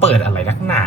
เปิดอะไรนักหนา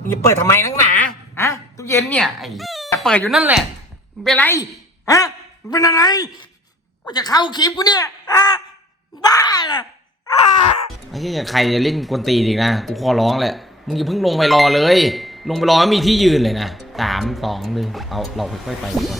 มึงจะเปิดทำไมนักหนาอะตู้เย็นเนี่ยไอ้แต่เปิดอยู่นั่นแหละเป็นไรฮะเป็นอะไรกูจะเข้าคลิปกูเนี่ยอะบ้าเลยไอ้ใช่ใครจะเล่นกวนตีอีกนะกูขอร้องแหละมึงอย่าเพิ่งลงไปรอเลย ลงไปรอไม่มีที่ยืนเลยนะสามสองหนึ่งเอาเราค่อยๆไปกว่า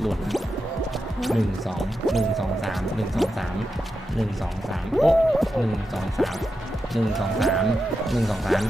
หลุดหนึ่งสองหนึ่งสองสามหนึ่งสองสามหนึ่งสองสามโอ้หนึ่งสองสาม หนึ่งสองสามหนึ่งสองสาม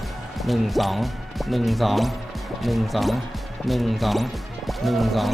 หนึ่งสองหนึ่งสองหนึ่งสองหนึ่งสองหนึ่งสอง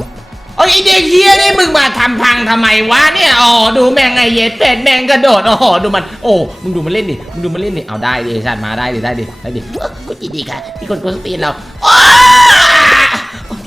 โอ้ยเด็กเฮียนี่มึงมาทำพังทำไมวะเนี่ยอ๋อดูแมงไงเย็ดเป็ดแมงกระโดดอ๋อดูมัน โอ้มึงดูมันเล่นดิมึงดูมันเล่นดิเอาได้ดิชาติมาได้ดิได้ดิได้ดิกูจีดีค่ะมีคนกดสตีนเรา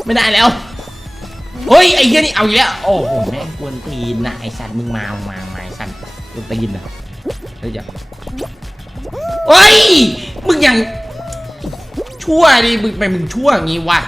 ไม่ได้แล้วเฮ้ยไอ้เฮียนี่เอาอยู่แล้วโอ้โหแม่งกวนตีนนะไอสัตว์มึงมามาไอสัตว์กวนตีนนะเฮ้ยอย่า เฮ้ย มึงยังชั่วดิมึงไปมึงชั่วอย่างงี้วะ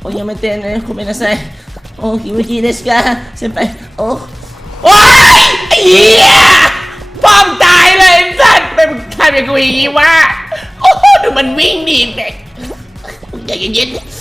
โอ้ยังไม่เต้นเลยคุณเป็นอะไรโอ้คิวจีเดสกาเซนไปโอ้โอ้ยไอ้เหี้ยปอมตายเลยสัตว์ไปมึงทำอย่างกูอย่างงี้วะโอ้ดูมันวิ่งหนีไปใจเย็นๆ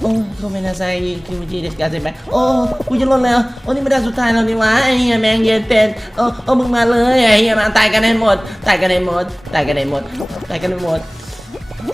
โอ้โทเมนาไซคิวจีเดสกาเซ็นแบงโอ้กูจะลดแล้วโอ้นี่ไม่ได้สุดท้ายแล้วนี่วะไอ้เหี้ยแมงเย็นเต้นโอ้โอ้มึงมาเลยไอ้เหี้ยมาตายกันให้หมดตายกันให้หมดตายกันให้หมดตายกันให้หมด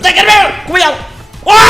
ตายกันให้หกูไม่ยอมว้า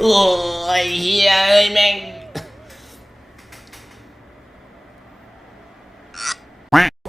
โอ้ยเฮียเอ้ยแมง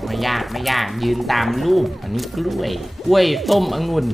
ไม่ยากไม่ยากยืนตามรูปอันนี้กล้วย กล้วยต้มองุ่น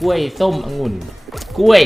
กล้วยส้มองุ่น กล้วย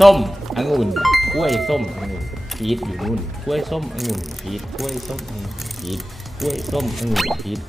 ส้มองุ่น กล้วยส้มองุ่นพีทอยู่นู่น กล้วยส้มองุ่นพีทกล้วยส้มองุ่นพีทกล้วยส้มองุ่นพีท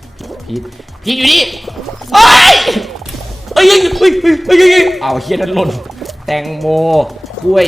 พีทพีทอยู่นี่ไอ้ไอ้ยิงไอ้ยเอ้ยเอ้ยเอาเฮียนั่นหล่นแตงโม กล้วย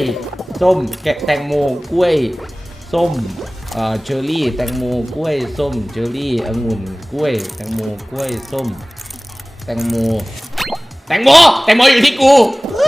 ส้ม แกะแตงโม กล้วยส้มเอ่อเชอร์รี่ แตงโม กล้วยส้ม เชอร์รี่องุ่น กล้วย แตงโม กล้วยส้ม แตงโม แตงโมแตงโมอยู่ที่กู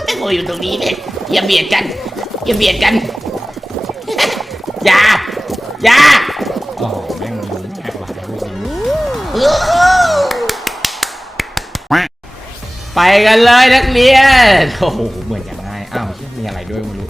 แตงโมอยู่ตรงนี้เลยอย่าเบียดกันอย่าเบียดกันอย่าอย่าโอ้แม่งมัแอบวาไม่ดีไปกันเลยนักเรียนโอ้โหเหมือนจะง่ายอ้าวมีอะไรด้วยไม่รู้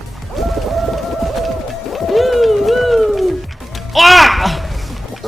อ้า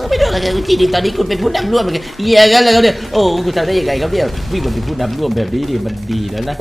ไม่โดนอะไรกันคุณจีดิตอนนี้คุณเป็นผู้นำร่วมเหมือนกันเหี้ยกันเลยครับเนี่ยโอ้คุณทำได้ยังไงครับเนี่ยวิ่งมาเป็นผู้นำร่วมแบบนี้ดิมันดีแล้วนะ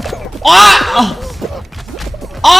อ๋ออ๋อ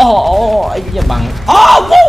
อ๋อไอ้เหี้ยบังอ๋อวู้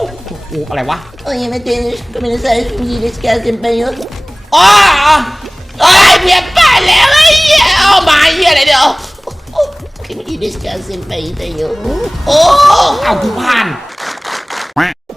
โอ้อะไรวะ Oye, me tienes que comenzar a escribir que hacen peños. ¡Ah! ¡Ay, mi padre! ¡Ay, oh, my God! ¿Qué me tienes que hacen peños? ¡Oh! ¡Ah, tu pan!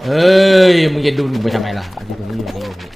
เออ มึงจะดูหนูไปทำไมล่ะอาที่ตรงนี้อยู่นี่นี่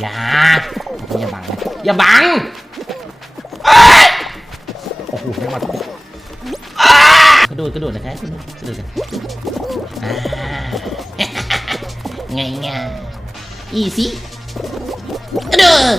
อย่าอย่าบังอย่าบังโอ้โหไม่มาปุ๊กระโดดกระโดดนะครับกระโดดกระโดดง่ายง่ายอีซี่กระโดด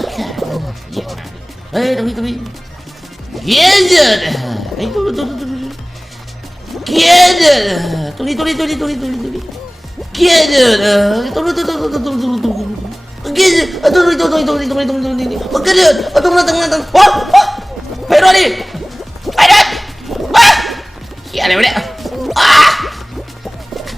เฮ้ยตรงนี้ตรงนี้เกียร์เฮ้ยตรงนี้ตรงนี้ตรงนี้ตรงนี้ตรงนี้ตรงนี้ตรงนี้ตรงนี้ Gidin. Gidin. Gidin. ตรงตุ้มตรงตุ้มตรงโอ้ไปรอดิไปเด็ดไปเตุ้มอะไรวะเนี่ย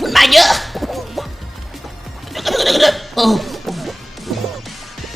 มันมาเยอะโอ้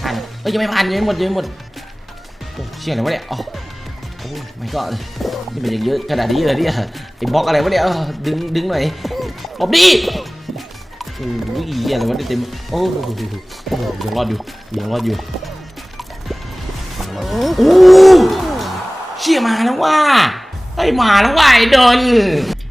ผ่านเอ้ยยังไม่ผ่านยังไม่หมดยังไม่หมดโอ้เชี่ยอะไรวะเนี่ยอ๋อโอ้ไม่ก็นี่มันยังเยอะขนาดนี้เลยเนี่ยไอ้บล็อกอะไรวะเนี่ยดึงดึงหน่อยผมดี โอ้ยเหี้ยอะไรวะเนี่ยเต็มโอ้โหยังรอดอยู่ยังรอดอยู่โอ้เชี่ยมาแล้วว่าไอ้มาแล้วว่าไอ้ดน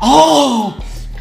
โอ้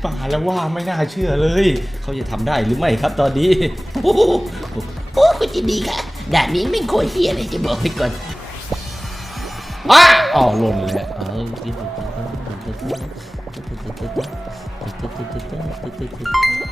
มาแล้วว่าไม่น่าเชื่อเลย เขาจะทำได้หรือไม่ครับตอนนี้ โอ้โหโอ้คุณจะดีค่ะด่านนี้ไม่โคตรเฮียเลยจะบอกให้ก่อนว้าอ๋อหล่นเลยเออ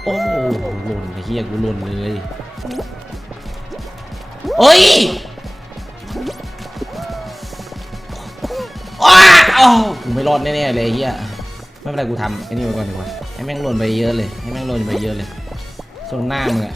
โอ้โหหล่นเฮียกูหล่นเลยเอ้ยว้าวอ้กไม่รอดแน่ๆเลยเฮียไม่เป็นไรกูทำไอ้นี่ไปก่อนดีกว่าให้แม่งหล่นไปเยอะเลยให้แม่งหล่นไปเยอะเลยตรงหน้ามึงอะ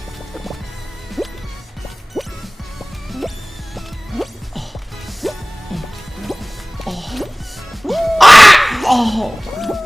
อ้โห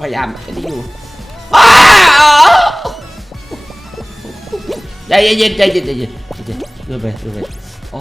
พยายามไม่ได้อยู่ใจเย็นใจเย็นใจเย็นใจเย็นดินไปดินไปโอ้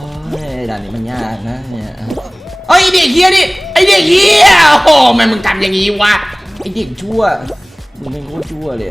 ยด่านนี้มันยากนะเนี่ยอ้ยไอ้เด็กเฮียนี่ไอเด็กเฮียโอ้โหทำไมมึงทำอย่างนี้วะไอเด็กชั่วมึงเป็นโคตรชั่วเลย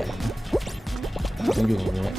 มึงอยู่ตรงนี้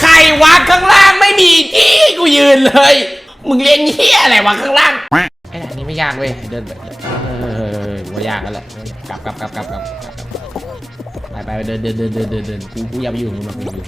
ใครวะข้างล่างไม่มีที่กูยืนเลย มึงเล่นเฮียอะไรวะข้างล่างไอ้อันนี้ไม่ยากเว้ยเดินไปเออว่ายากกันแหละกลับกลับกลับกลับกลับกลับไปไปเดินเดินเดินเดินเดินเดินกูกูอย่าไปอยู่มึงหรอกกูอยู่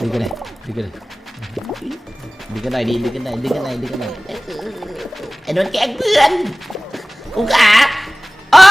ดึงกันไหนดึงกันไหนดึงกันหนดึงกันหนดึงกันหนดึงกันไหนไอ้โดนแกล้งเพื่อนกูขาอ้า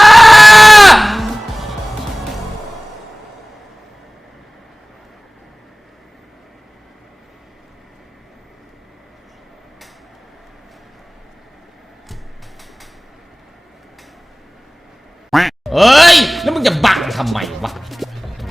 เฮ้ย แล้วมึงจะบังทำไมวะ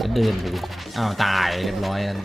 ก็เดินไปดิอ้าวตายเรียบร้อยนั่น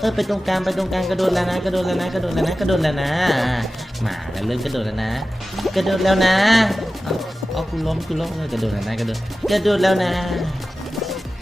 เออไปตรงกลางไปตรงกลางกระโดดแล้วนะกระโดดแล้วนะกระโดดแล้วนะกระโดดแล้วนะมาแล้วเริ่มกระโดดแล้วนะกระโดดแล้วนะเอาเอาคุณล้มคุณล้มเออกระโดดแล้วนะกระโดดกระโดดแล้วนะ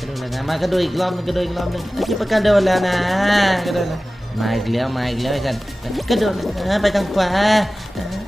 กระโดดแล้วนะมากระโดดอีกรอบหนึงกระโดดอีกรอบหนึงไอ้ที่กระโดดแล้วนะกระโดดแล้วมาอีกแล้วมาอีกแล้วไอ้สันกระโดดนะไปทางขวา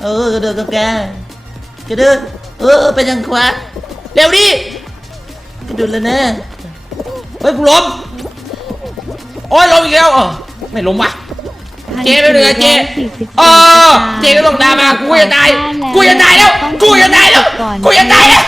เออกระโดดตรงกลางกระโดดเออไปทางขวา เร็วดิกระโดดแล้วนะเฮ้ยกูล้มโอ้ยล้มอีกแล้วเออไม่ล้มว่ะเจ๊ไม่เหลือเจ๊เออเจ๊ก็ต้องตามมากูจะตายกูจะตายแล้วกูจะตายแล้วกูจะตายแล้ว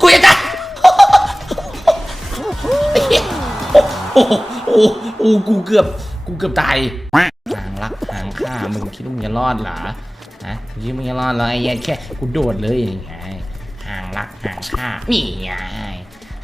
กูจะตายโอ้โหโอ้โหโอ้โหกูเกือบกูเกือบตายหางรักหางฆ่ามึงคิดว่ามึงจะรอดเหรอฮะมึงคิดว่ามึงจะรอดเหรอไอ้เหี้ยแค่กูโดดเลยนี่ไง หางรักหางฆ่านี่ไง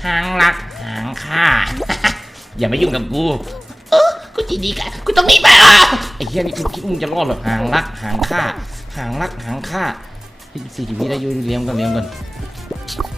หางรักหางฆ่าอย่ามายุ่งกับกูเออกูจีดีกันกูต้องหนีไปอะไอ้เหี้ยนี่กูคิดว่ามึงจะรอดแบบหางรักหางฆ่าหางรักหางฆ่าพี่สี่ชีวิได้อยูเลี้ยงกันเลี้ยงกัน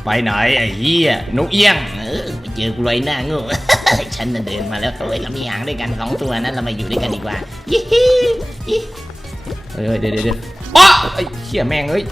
ไปไหนไอ้เหี้ยนกเอี้ยงเออไปเจอกูเลยหน้าง่ฉันน่ะเดินมาแล้วเฮ้ยเรามีหางด้วยกันสองตัวนั้นเรามาอยู่ด้วยกันดีกว่ายี่ฮียี่เฮ้ยเดี๋ยวเดี๋ยวเดี๋ยวอ๋อไอ้เหี้ยแม่งเอ้ย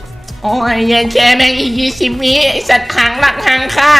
โอ้ยย็นแชร์แม่งอีกยี่สิบวิไอสัตว์หางรักหางฆ่า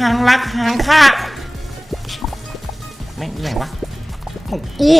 หางรักหางฆ่าแม่งอะไรวะของกู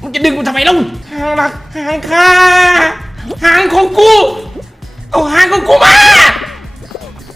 มึงจะดึงกูทำไมล่าหางรักหางฆ่าหางของกูเอาหางของกูมา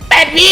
แปดวิ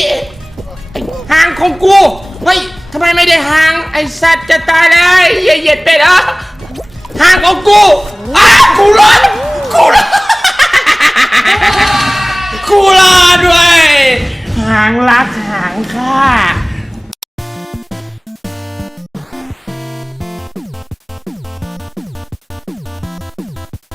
หางของกูเฮ้ยทำไมไม่ได้หางไอ้สัตว์จะตายแล้วเหยเหยียดเป็ดอะหางของกูอ้ากูร้อดกูร้อด กูรอดด้วย หางรักหางฆ่า